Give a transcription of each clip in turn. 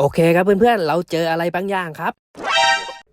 โอเคครับเพื่อนๆ เราเจออะไรบางอย่างครับ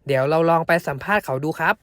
เดี๋ยวเราลองไปสัมภาษณ์เขาดูครับ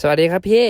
สวัสดีครับพี่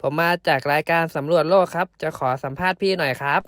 ผมมาจากรายการสำรวจโลกครับ จะขอสัมภาษณ์พี่หน่อยครับ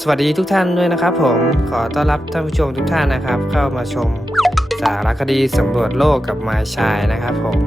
สวัสดีทุกท่านด้วยนะครับ ผมขอต้อนรับท่านผู้ชมทุกท่านนะครับ เข้ามาชมสารคดีสำรวจโลกกับมาชายนะครับ ผม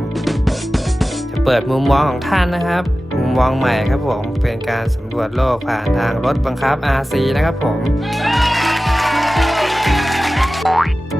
จะเปิดมุมมองของท่านนะครับ มุมมองใหม่ครับผม เป็นการสำรวจโลกผ่านทางรถบังคับ RC นะครับผม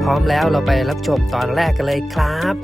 พร้อมแล้วเราไปรับชมตอนแรกกันเลยครับ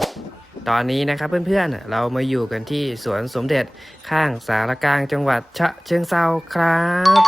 ตอนนี้นะครับเพื่อนๆ เรามาอยู่กันที่สวนสมเด็จข้างสารกลางจังหวัดฉะเชิงเซาครับ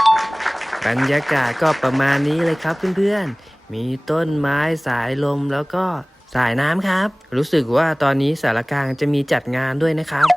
บรรยากาศก็ประมาณนี้เลยครับเพื่อนๆ มีต้นไม้สายลมแล้วก็สายน้ำครับ รู้สึกว่าตอนนี้สารกลางจะมีจัดงานด้วยนะครับ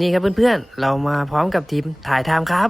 นี่ครับเพื่อนๆ เรามาพร้อมกับทีมถ่ายทำครับ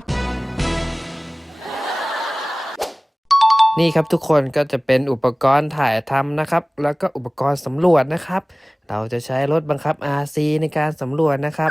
นี่ครับทุกคนก็จะเป็นอุปกรณ์ถ่ายทำนะครับ แล้วก็อุปกรณ์สำรวจนะครับ เราจะใช้รถบังคับ RC ในการสำรวจนะครับ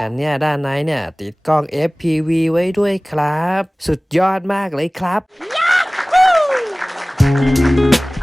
กันเนี่ยด้านในเนี่ยติดกล้อง FPV ไว้ด้วยครับ สุดยอดมากเลยครับเ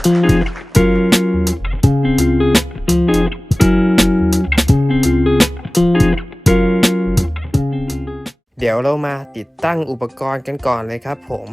เรามาติดตั้งอุปกรณ์กันก่อนเลยครับผม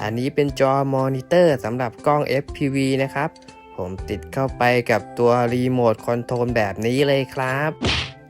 อันนี้เป็นจอมอนิเตอร์สำหรับกล้อง FPV นะครับ ผมติดเข้าไปกับตัวรีโมทคอนโทรลแบบนี้เลยครับ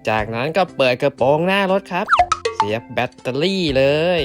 จากนั้นก็เปิดกระโปรงหน้ารถครับ เสียบแบตเตอรี่เลย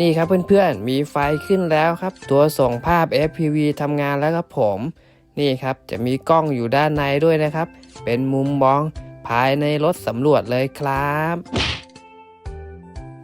นี่ครับเพื่อนๆ มีไฟขึ้นแล้วครับ ตัวส่งภาพ FPV ทำงานแล้วครับผม นี่ครับจะมีกล้องอยู่ด้านในด้วยนะครับ เป็นมุมมองภายในรถสำรวจเลยครับ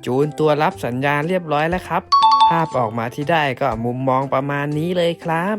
จูนตัวรับสัญญาณเรียบร้อยแล้วครับ ภาพออกมาที่ได้ก็มุมมองประมาณนี้เลยครับ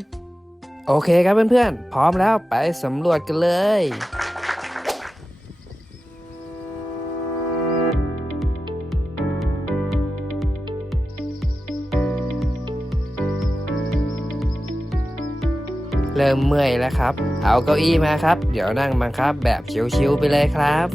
โอเคครับเพื่อนๆ พร้อมแล้วไปสำรวจกันเลยเริ่มเมื่อยแล้วครับ เอาเก้าอี้มาครับ เดี๋ยวนั่งบังคับ แบบชิวๆไปเลยครับ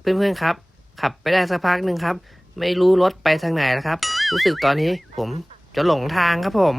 เพื่อนๆครับ ขับไปได้สักพักหนึ่งครับ ไม่รู้รถไปทางไหนแล้วครับ รู้สึกตอนนี้ผมจะหลงทางครับผม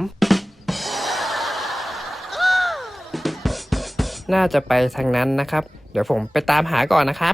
น่าจะไปทางนั้นนะครับ เดี๋ยวผมไปตามหาก่อนนะครับ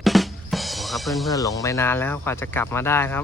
โอ้ครับเพื่อนๆหลงไปนานแล้วกว่าจะกลับมาได้ครับ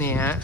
นี่ฮะ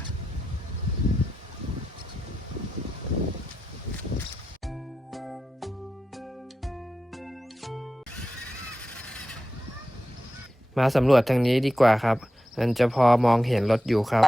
มาสำรวจทางนี้ดีกว่าครับ มันจะพอมองเห็นรถอยู่ครับ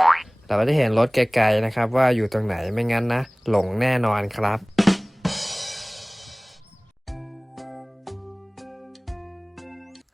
แต่ว่าจะเห็นรถไกลๆนะครับ ว่าอยู่ตรงไหนไม่งั้นนะ หลงแน่นอนครับ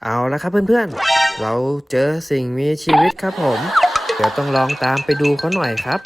เอาละครับเพื่อนๆ เราเจอสิ่งมีชีวิตครับผม เดี๋ยวต้องลองตามไปดูเขาหน่อยครับ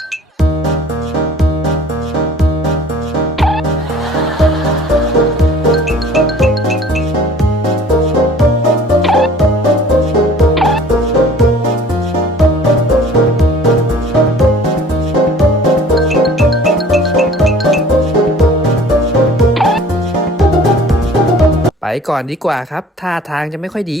ก่อนดีกว่าครับ ท่าทางจะไม่ค่อยดี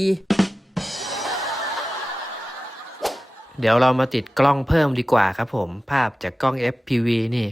เดี๋ยวเรามาติดกล้องเพิ่มดีกว่าครับผม ภาพจากกล้อง FPV นี่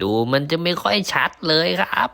ดูมันจะไม่ค่อยชัดเลยครับ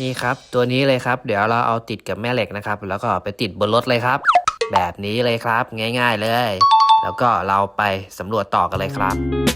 นี่ครับ ตัวนี้เลยครับ เดี๋ยวเราเอาติดกับแม่เหล็กนะครับ แล้วก็ไปติดบนรถเลยครับ แบบนี้เลยครับ ง่าย ๆเลย แล้วก็เราไปสำรวจต่อกันเลยครับ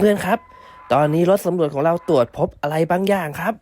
เพื่อนๆครับ ตอนนี้รถสำรวจของเราตรวจพบอะไรบางอย่างครับ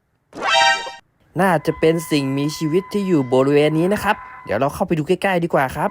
น่าจะเป็นสิ่งมีชีวิตที่อยู่บริเวณนี้นะครับ เดี๋ยวเราเข้าไปดูใกล้ๆดีกว่าครับ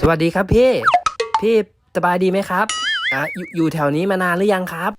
สวัสดีครับพี่ พี่สบายดีไหมครับ อะอยู่อยู่แถวนี้มานานหรือยังครับ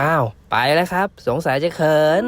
อ้าว ไปแล้วครับ สงสัยจะเขิน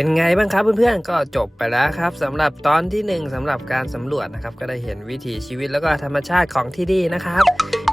เป็นไงบ้างครับเพื่อนๆ ก็จบไปแล้วครับสำหรับตอนที่หนึ่งสำหรับการสำรวจนะครับ ก็ได้เห็นวิถีชีวิตแล้วก็ธรรมชาติของที่นี่นะครับ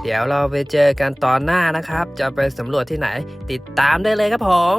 เดี๋ยวเราไปเจอกันตอนหน้านะครับ จะไปสำรวจที่ไหน ติดตามได้เลยครับผม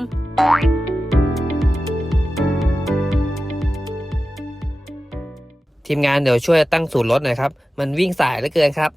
ทีมงานเดี๋ยวช่วยตั้งศูนย์รถหน่อยครับ มันวิ่งสายเหลือเกินครับ